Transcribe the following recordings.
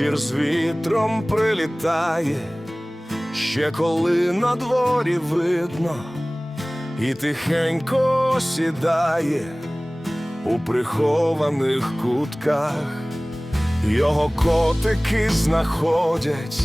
Вечір з вітром прилітає, ще коли на дворі видно, і тихенько сідає у прихованих кутках, його котики знаходять,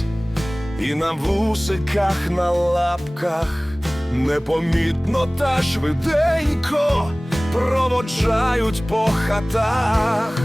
і на вусиках, на лапках непомітно та швиденько проводжають по хатах.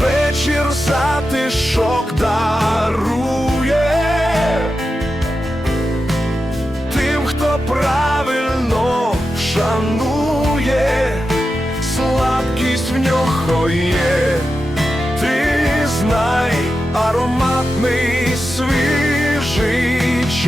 Вечір затишок дарує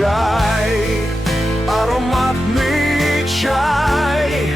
чай, ароматний чай,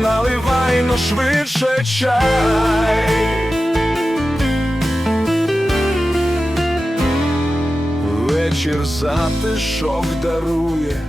наливай но швидше чай. Вечір затишок дарує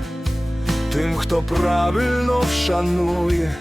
тим, хто правильно вшанує,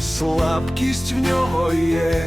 слабкість в нього є,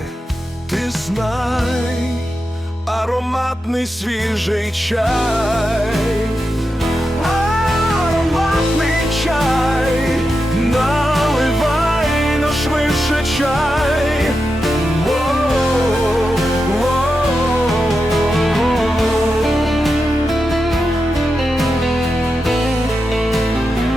ти знай, ароматний свіжий чай.